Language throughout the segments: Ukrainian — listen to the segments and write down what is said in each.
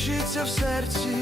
мерщиться в серці,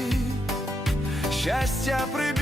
щастя прибіг,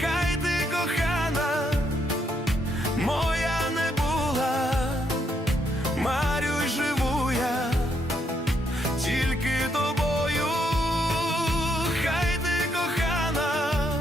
хай ти кохана, моя не була, марю живу я, тільки тобою, хай ти кохана,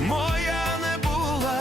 моя не була.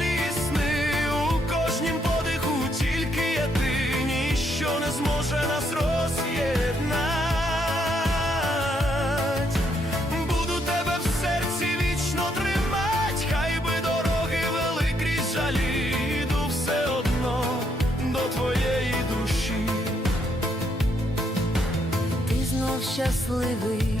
щасливий,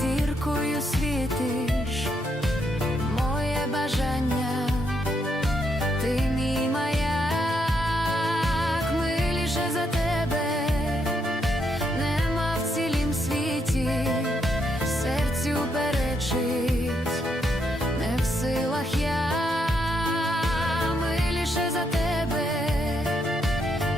зіркою світиш, моє бажання.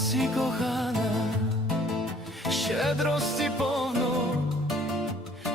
Венеці кохана, щедрості повну,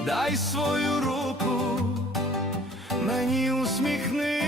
дай свою руку, мені усміхни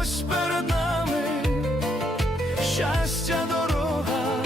ось перед нами щастя дорога,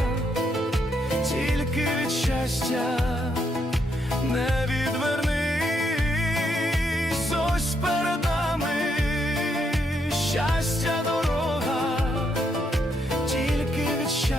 тільки від щастя.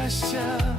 szczęścia